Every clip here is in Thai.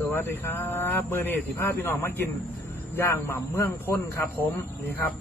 สวัสดีครับเบอร์เนติภาพพี่น้องมากินย่างหม่ำเมืองพ้นครับผมนี่ครับ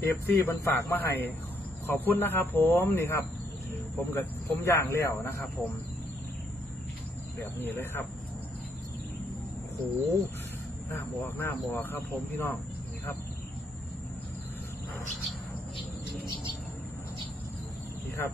เอฟซีมันฝากมาให้ขอบคุณนะครับผมนี่ครับ ผมกับผมย่างแล้วนะครับผม แบบนี้เลยครับโอ้โหหน้าบอกหน้าบอกครับ ผมพี่น้องนี่ครับนี่ครับ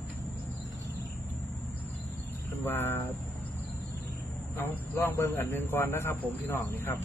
เป็นว่า เองเบิ่งอันหนึ่งก่อนนะครับ ผมพี่น้องนี่ครับ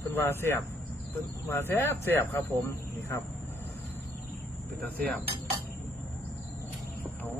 เป็นว่าเสียบเป็นว่าแซบเสียบครับ ผมนี่ครับเป็นตาเสียบเอา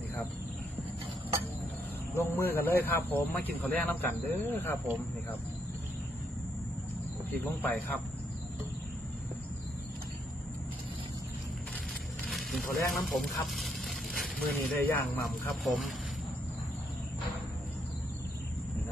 นี่ครับ ลงมือกันเลยครับ ผมมากินข้าวแรกน้ำกันเด้อครับ ผมนี่ครับพริกลงไปครับกินข้าวแรกน้ำผมครับ มือนี้ได้ย่างหม่ำครับ ผม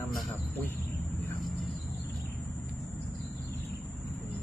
น้ำนะครับ อุ้ยนี่ครับ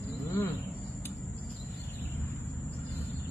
อืม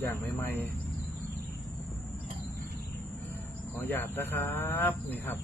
อย่างใหม่ๆ ขอหยาดนะครับ นี่ครับ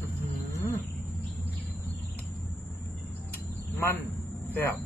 อือหือมันแซ่บ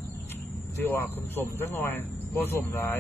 จีว่าคุณสมจักหน่อยบ่สมหลาย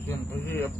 เทียมไปเรียบ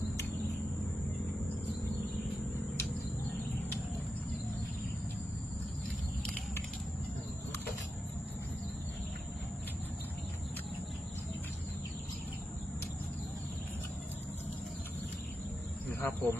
นี่ ครับผม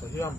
กระเทียม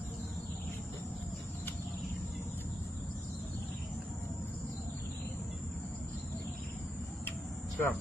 ครับ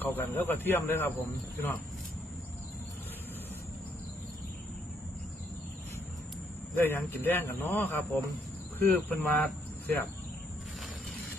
เข้ากันแล้วกระเทียมเลยครับผมพี่น้อง ได้ยังกินแดงกันเนาะครับ ผมคือเป็นมาเสียบ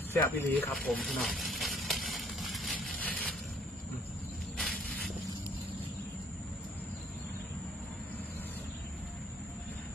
เสียบอีหลีครับ ผมพี่น้อง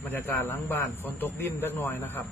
บรรยากาศหล้างบ้านฝนตกดินเล็กน้อยนะครับ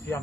เทียม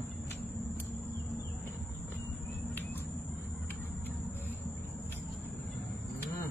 อืม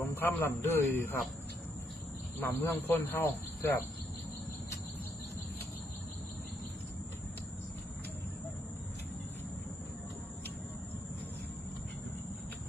สงครามลำเดยครับหมาเมืองพ้นเฮาแซ่บ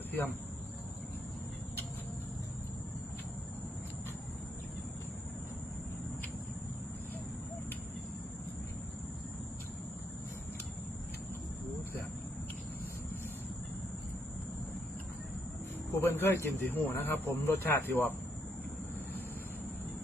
เทียมแซ่บ กูเพิ่นเคยกินสีหูนะครับ ผมรสชาติที่ว่า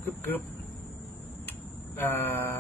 กรึบกรึบๆอ่า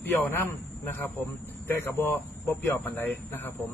เปรี้ยวน้ำนะครับ ผมแต่กับ่บ่เปรี้ยวปานใดนะครับ ผม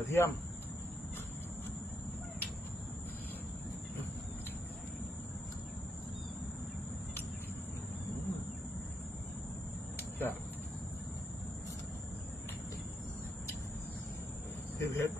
กระเทียมอืมแซ่บเผ็ด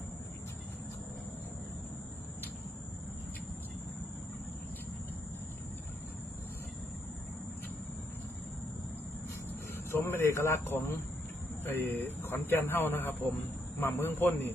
สมเป็นเอกลักษณ์ของไอ้ขอนแก่นเฮ้านะครับผม หม่ำเมืองพ่นนี่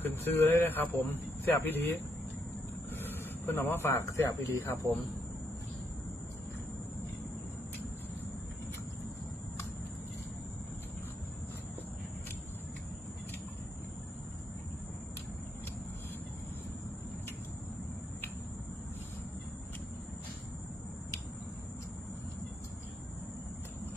ขึ้นซื้อเลยนะครับผมแซ่บอีหลีเพื่อนเอามาฝากแซ่บอีหลีครับผม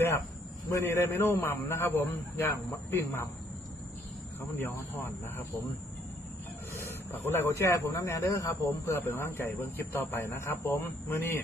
แซ่บเมื่อนี้ได้เมนูหม่ำนะครับ ผมย่างปิ้งหม่ำข้าวมันเดียวทอดนะครับ ผมฝากกดไลค์กดแชร์ผมน้ำแนเด้อครับ ผมเพื่อเป็นกำลังใจเบื้องคลิปต่อไปนะครับ ผมเมื่อนี้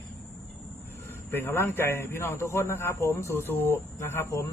เป็นกำลังใจให้พี่น้องทุกคนนะครับ ผมสู้ๆนะครับ ผม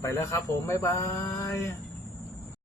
ไปแล้วครับ ผมบ๊ายบาย